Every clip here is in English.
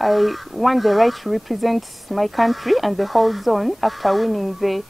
I won the right to represent my country and the whole zone after winning the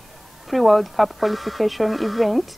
pre-World Cup qualification event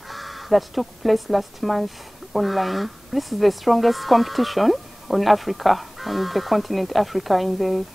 that took place last month online. This is the strongest competition on Africa, on the continent Africa in the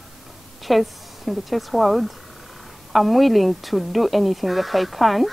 chess in the chess world. I'm willing to do anything that I can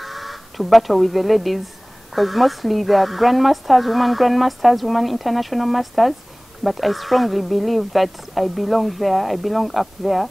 to battle with the ladies because mostly they are grandmasters, women grandmasters, women international masters, but I strongly believe that I belong there, I belong up there,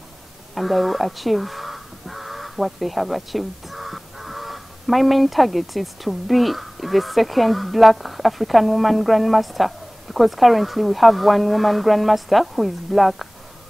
and I will achieve what they have achieved. My main target is to be the second black African woman grandmaster because currently we have one woman grandmaster who is black.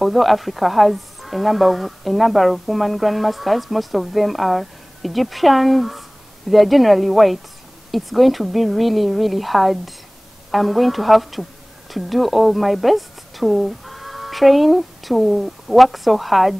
Although Africa has a number of, a number of woman grandmasters, most of them are Egyptians, they are generally white. It's going to be really, really hard. I'm going to have to, to do all my best to train, to work so hard,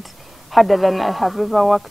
harder than I have ever worked.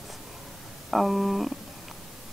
Um,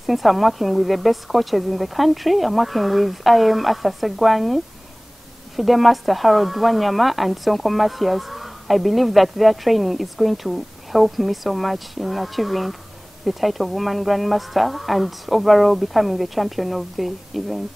since I'm working with the best coaches in the country, I'm working with IM Arthur Ssegwanyi, FIDE Master Harold Wanyama, and Sonko Matthias. I believe that their training is going to help me so much in achieving the title of Woman Grandmaster and overall becoming the champion of the event.